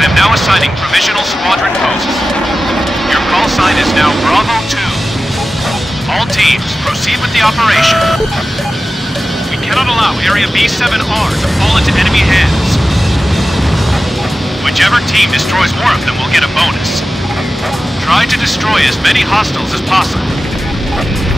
I am now assigning provisional squadron posts. Your call sign is now Bravo 2. All teams, proceed with the operation. We cannot allow Area B7R to fall into enemy hands. Whichever team destroys more of them will get a bonus. Try to destroy as many hostiles as possible.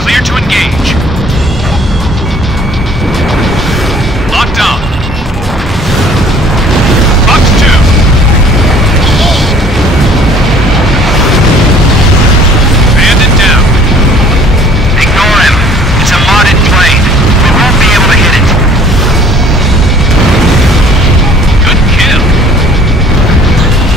Clear to engage. Lockdown.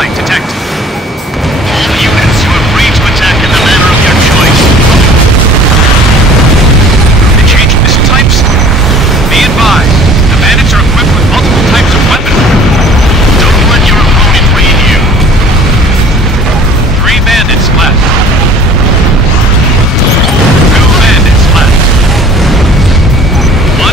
Flight detected.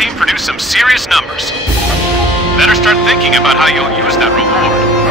team produced some serious numbers. Better start thinking about how you'll use that reward.